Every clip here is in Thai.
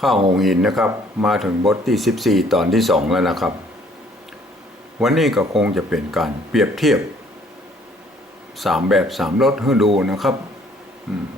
ข้าวหงหินนะครับ มาถึงบทที่ 14 ตอนที่ 2 แล้วนะครับ วันนี้ก็คงจะเป็นการเปรียบเทียบ 3 แบบ 3 รสให้ดูนะครับ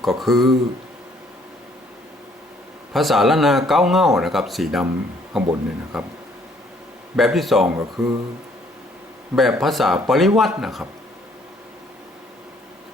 ก็คือ ภาษาละนาเก้าเง่านะครับ สีดำข้างบนนี่นะครับ แบบที่สองก็คือ แบบภาษาปริวัตินะครับ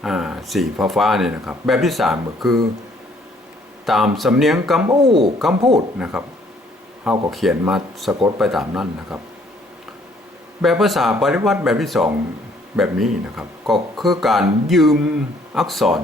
อ่าสีฟ้าฟ้าๆนี่นะครับ แบบที่สามก็คือ ตามสำเนียงคำอู้คำพูดนะครับเขาก็เขียนมาสะกดไปตามนั้นนะครับ แบบภาษาปริวัติแบบที่สองแบบนี้นะครับ ก็คือการยืมอักษร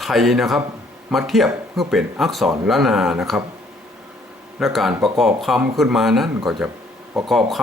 ไทยนะครับ มาเทียบเพื่อเป็นอักษรละนานะครับ และการประกอบคำขึ้นมานั้นก็จะประกอบค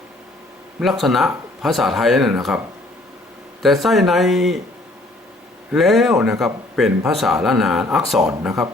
ำลักษณะภาษาไทยนั่นนะครับ แต่ไส้ใน แล้วนะครับเป็นภาษาละนานอักษรนะครับ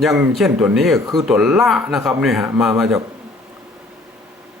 อย่างเช่นตัวนี้คือตัวละนะครับนี่ฮะมามาจาก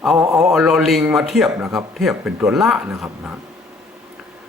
เอาเอาเอาลอลิงมาเทียบนะครับ เทียบเป็นตัวละนะครับนะ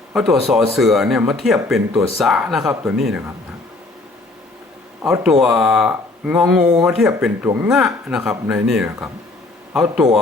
เอาตัวสอเสือเนี่ยมาเทียบเป็นตัวสะนะครับ ตัวนี้นะครับนะเอาตัวงองูมาเทียบเป็นตัวงะนะครับ ในนี่นะครับ เอาตัว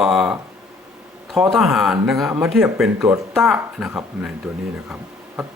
ทอทหารนะครับมาเทียบเป็นตัวตะนะครับ ในตัวนี้นะครับ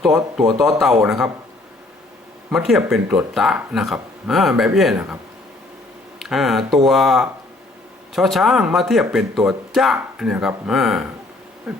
ตัวตัวต่อเต่านะครับ มาเทียบเป็นตัวตะนะครับอ่าแบบนี้นะครับอ่าตัวชอช้างมาเทียบเป็นตัวจะเนี่ยครับอ่า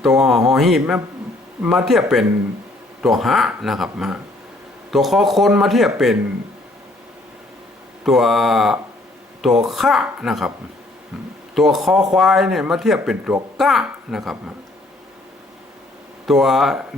ตัวหอหีบมามาเทียบเป็นตัวหะนะครับอ่าตัวคอคนมาเทียบเป็นตัวตัวคะนะครับ ตัวคอควายเนี่ยมาเทียบเป็นตัวกะนะครับ ตัว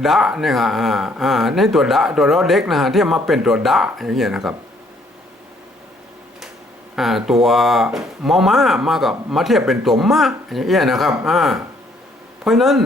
ดะเนี่ยครับอ่าอ่าในตัวดะตัวรอเด็กนะฮะที่มาเป็นตัวดะอย่างเงี้ยนะครับอ่าตัวมอมามากับมาเทียบเป็นตัวม้าอย่างเงี้ยนะครับอ่าเพราะนั้น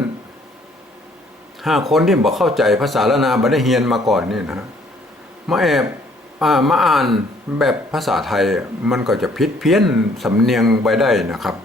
ห้าคนที่บอกเข้าใจภาษาละนาบัได้เฮียนมาก่อนเนี่ยนะมาแอบอ่ามาอ่านแบบภาษาไทยมันก็จะพิษเพี้ยนสำเนียงไปได้นะครับ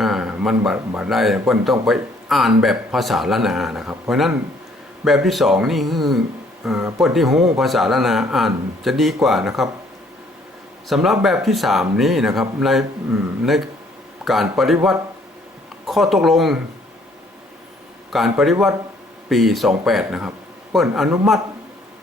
อ่ามันบัดบัดได้เพิ่นต้องไป อ่านแบบภาษาละนานะครับ เพราะฉะนั้นแบบที่สองนี่คือเอ่อเพิ่นที่หูภาษาละนาอ่านจะดีกว่านะครับสำหรับแบบที่สามนี้นะครับในในการปฏิวัติข้อตกลง การปฏิวัติปี28นะครับเปิ้นอนุมัติ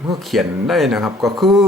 เมื่อเขียนได้นะครับก็คือ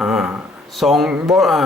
อ่าสองบอ่า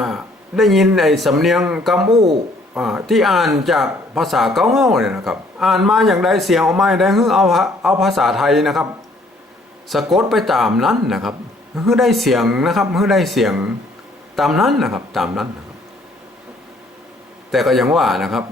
ได้ยินไอ้สำเนียงกำอู้อ่าที่อ่านจากภาษาเกาเงาเนี่ยนะครับ อ่านมาอย่างใดเสียงออกมาอย่างใดคือเอาเอาภาษาไทยนะครับ สะกดไปตามนั้นนะครับคือได้เสียงนะครับคือได้เสียงตามนั้นนะครับ ตามนั้นนะครับ แต่ก็ยังว่านะครับ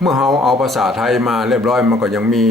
เมื่อเราเอาภาษาไทยมาเรียบร้อยมันก็ยังมี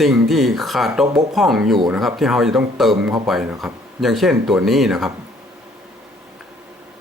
สิ่งที่ขาดตกบกพร่องอยู่นะครับ ที่เราจะต้องเติมเข้าไปนะครับ อย่างเช่นตัวนี้นะครับ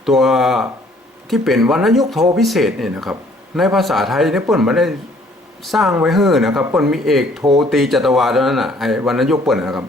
ตัวที่เป็นวรรณยุกโทพิเศษเนี่ยนะครับ ในภาษาไทยเนี่ยเปิ้นมาได้สร้างไว้เฮ้อนะครับเปิ้นมีเอกโทตีจัตวาเท่านั้นน่ะไอ้วรรณยุกต์เปิ้นนะครับ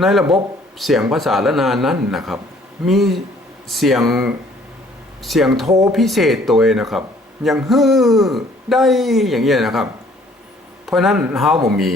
ในระบบเสียงภาษาละนานนั้นนะครับ มีเสียงเสียงโทพิเศษตัวนะครับ อย่างฮือได้อย่างเงี้ยนะครับ เพราะนั้นเฮาบ่มี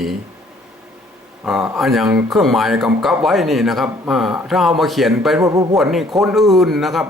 อ่าอย่างเครื่องหมายกำกับไว้นี่นะครับอ่าถ้าเฮามาเขียนไปพวดพวดนี่คนอื่นนะครับ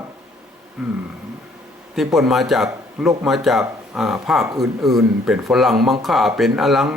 อืม ที่ป่นมาจาก ลูกมาจากาภาคอื่นๆ เป็นฝรั่งมังค่าเป็นอลัง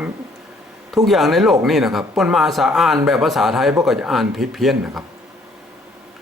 ทุกอย่างในโลกนี่นะครับเปิ่นมาอาสาอ่านแบบภาษาไทยพวกก็จะอ่านผิดเพี้ยนนะครับ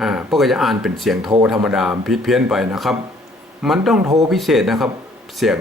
อ่าพวกก็จะอ่านเป็นเสียงโทรธรรมดาผิดเพี้ยนไปนะครับ มันต้องโทรพิเศษนะครับ เสียง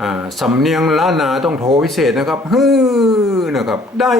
อ่าสำเนียงล้านนาต้องโทรพิเศษนะครับฮือนะครับ ได้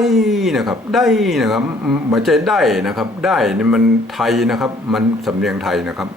นะครับ ได้นะครับม่ใช่ได้นะครับ ได้นี่มันไทยนะครับ มันสำเนียงไทยนะครับ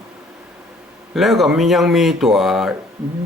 แล้วก็มียังมีตัว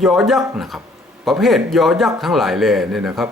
ยอยักษ์นะครับ ประเภทยอยักษ์ทั้งหลายเลยเนี่ยนะครับ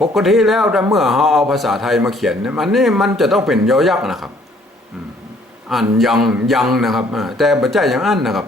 ปกติแล้วแต่เมื่อเราเอาภาษาไทยมาเขียนเนี่ยมันนี่มันจะต้องเป็นยอยักษ์นะครับอ่านยังยังนะครับแต่บัจจัยอย่างอันนะครับ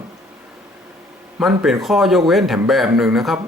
มันเป็นข้อยกเว้นแถมแบบหนึ่งนะครับ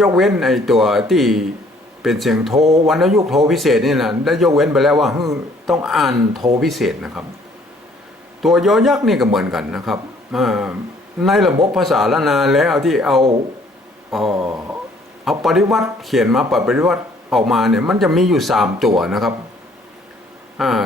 ยกเว้นไอ้ตัวที่เป็นเสียงโทวรรณยุกโทพิเศษนี่แหละได้ยกเว้นไปแล้วว่าต้องอ่านโทพิเศษนะครับ ตัวยอยักษ์นี่ก็เหมือนกันนะครับ ในระบบภาษาละนาแล้วที่เอาเออเอาปฏิวัติเขียนมาปฏิวัติออกมาเนี่ยมันจะมีอยู่สามตัวนะครับ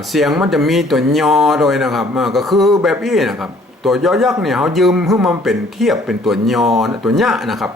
เสียงมันจะมีตัวยอโดยนะครับก็คือแบบอี้นะครับ ตัวยอยักษ์เนี่ยเขายืมเพื่อมันเป็นเทียบเป็นตัวยอนะตัวยะนะครับ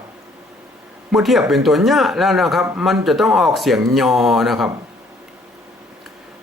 เมื่อเทียบเป็นตัวยะแล้วนะครับ มันจะต้องออกเสียงยอนะครับ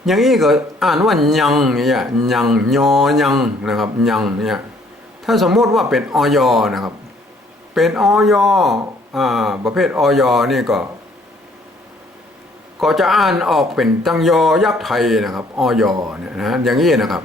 อย่างนี้ก็อ่านว่ายังเนี่ยยังยอยังนะครับยังเนี่ย ถ้าสมมติว่าเป็นอยนะครับ เป็นอยอ่าประเภทอยนี่ก็ ก็จะอ่านออกเป็นตังยอยักษ์ไทยนะครับอยเนี่ยนะอย่างนี้นะครับ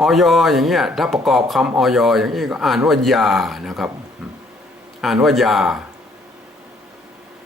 ออยอย่างเงี้ยถ้าประกอบคำอยอย่างนี้ก็อ่านว่ายานะครับ อ่านว่ายา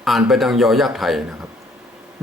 อ่านไปตังยอยักษ์ไทยนะครับ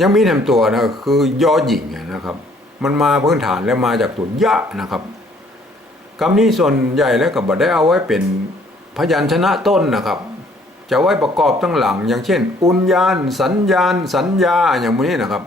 ยังมีแถมตัวนะคือยอหญิงนะครับ มันมาพื้นฐานแล้วมาจากตัวยะนะครับ คำนี้ส่วนใหญ่แล้วก็บ่ได้เอาไว้เป็นพยัญชนะต้นนะครับ จะไว้ประกอบตั้งหลัง อย่างเช่น อุญญาณ สัญญาณ สัญญาอย่างนี้นะครับ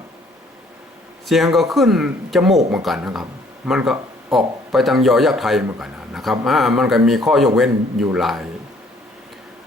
เสียงก็ขึ้นจมูกเหมือนกันนะครับ มันก็ออกไปทางยอยักษ์ไทยเหมือนกันนะครับอ่ามันก็มีข้อยกเว้นอยู่หลาย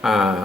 อ่า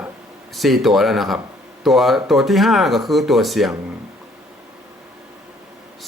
สี่ตัวแล้วนะครับ ตัวตัวที่ห้าก็คือตัวเสียง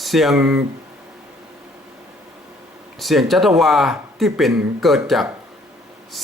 เสียง เสียงจัตวาที่เป็นเกิดจาก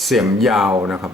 เสียงยาวนะครับ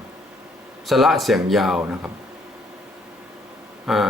สระเสียงยาวนะครับอ่า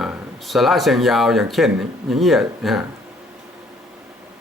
สระเสียงยาวอย่างเช่น อย่างนี้นะฮะ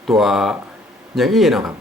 ตัวอย่างนี้นะครับ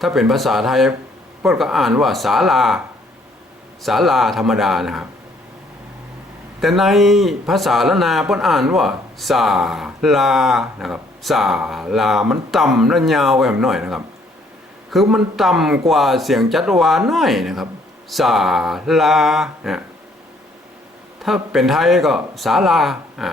ถ้าเป็นภาษาไทยพื่อนก็อ่านว่าศาลาศาลาธรรมดานะครับ แต่ในภาษาละนาพิ่นอ่านว่าสาลานะครับสาลามันต่ำและยาวไปหน่อยนะครับ คือมันต่ำกว่าเสียงจัตวาน้อยนะครับ สาลาเนี่ยถ้าเป็นไทยก็สาลาอ่า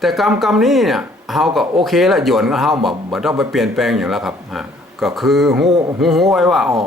แต่กรรมกรรมนี้เนี่ยเฮาก็โอเคละหยวนก็เฮาบอกบ่ต้องไปเปลี่ยนแปลงอย่างแล้วครับอ่าก็คือหูหูหูไว้ว่าอ๋อ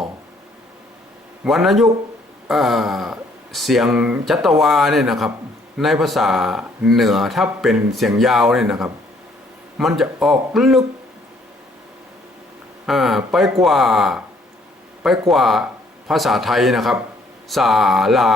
วรรณยุกเอ่อเสียงจัตวาเนี่ยนะครับ ในภาษาเหนือถ้าเป็นเสียงยาวเนี่ยนะครับ มันจะออกลึก ไปกว่าไปกว่าภาษาไทยนะครับสาลา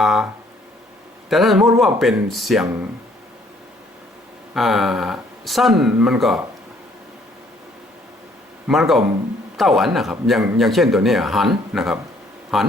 แต่ถ้าสมมติว่าเป็นเสียงสั้นมันก็ มันก็เต้าหันนะครับ อย่างอย่างเช่นตัวนี้หันนะครับ หัน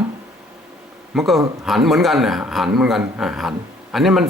มันก็หันเหมือนกันนะหันเหมือนกันหัน อันนี้มัน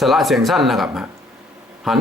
สระเสียงสั้นนะครับหัน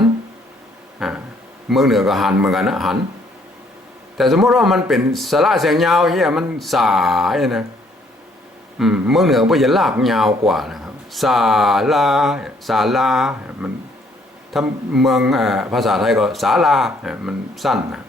เมืองเหนือก็หันเหมือนกันนะหัน แต่สมมติว่ามันเป็นสระเสียงยาวอย่างเงี้ยมันสายนะอืมเมืองเหนือก็จะลากยาวกว่านะครับสาลาสาลามันถ้าเมืองอภาษาไทยก็สาลามันสั้นนะ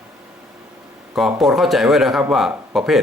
ก็โปรดเข้าใจไว้นะครับว่าประเภท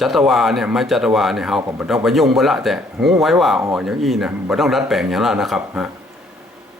จัตวาเนี่ยไม่จัตวาเนี่ยเฮาก็บ่ต้องไปยุ่งบ่ละแต่หูไว้ว่าอ๋ออย่างอี้นะบ่ต้องดัดแปลงอย่างนั้นนะครับฮะ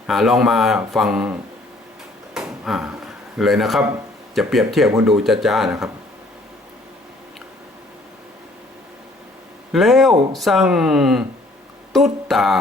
อ่าลองมาฟังอ่าเลยนะครับ จะเปรียบเทียบกันดูจ้าๆนะครับ แล้วสั่งตุตตา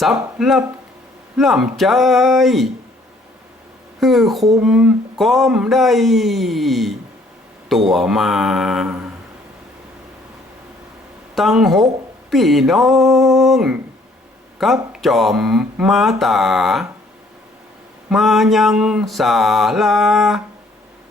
สับลับล่ำใจฮือคุมก้อมได้ ตัวมา ตั้งหกพี่น้อง กับจอมมาตา มายังสาลา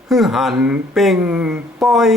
ฮือหันเป่งป้อย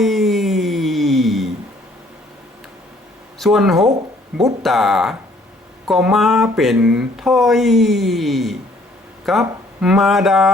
ส่วนหกบุตตา ก็มาเป็นถ้อย กับมาดา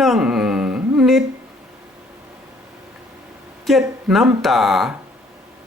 นั่งนิด เจ็ดน้ำตา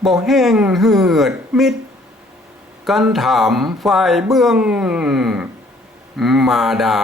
บ่แห้งเหือดมิด กันถามฝ่ายเบื้อง มาดา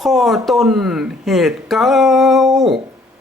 ข้อต้นเหตุเก้า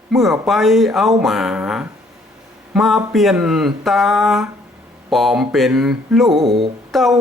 เมื่อไปเอาหมา มาเปลี่ยนตา ปลอมเป็นลูกเต้า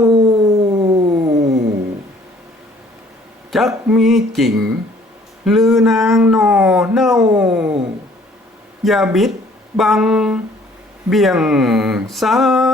จักมีจริงหรือนางนอเน่า อย่าบิดบัง เบี่ยงซ้าย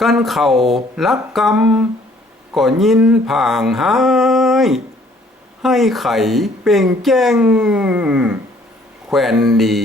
กันเข่าลักกรรมก็ยินผ่างหาย ให้ไข่เป่งแจ้ง แควนดี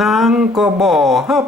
นางก็บ่อฮับ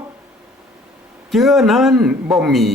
เจือนั้นบ่มี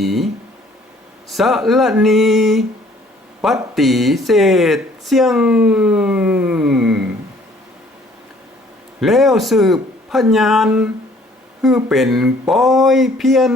สะละนีปฏิเสธเสียง แล้วสืบพยาน คือเป็นป้อยเพี้ยน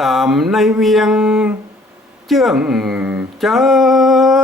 ตามในเวียง เจื้องจา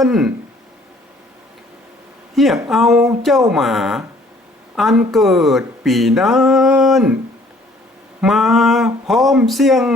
นเฮียบเอาเจ้าหมา อันเกิดปีนั้นมาพร้อมเสียง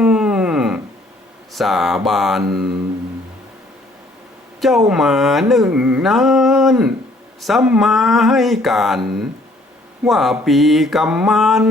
สาบานเจ้าหมาหนึ่งนั้นสัมมาให้กัน ว่าปีกรรมัน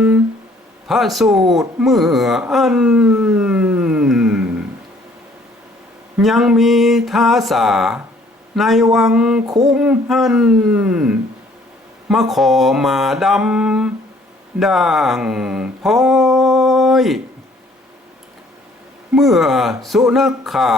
พระสูตรเมื่ออัน ยังมีทาสา ในวังคุ้มหัน มาขอมาดำด่างพ้อย เมื่อสุนัขขา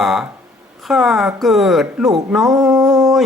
ข้าเกิดลูกน้อย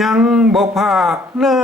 ยังบ่ภาคหน้า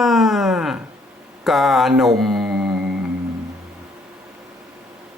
กานม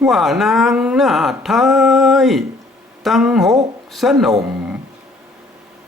ว่านางนาท้ายตั้งหกสนม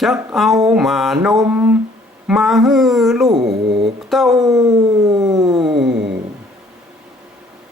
จักเอามานม มาฮื้อลูกเต้า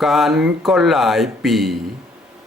การก็หลายปี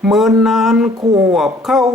เมื่อนานขวบเข้า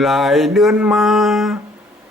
หลายเดือนมา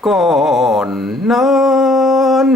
ก่อนนั้น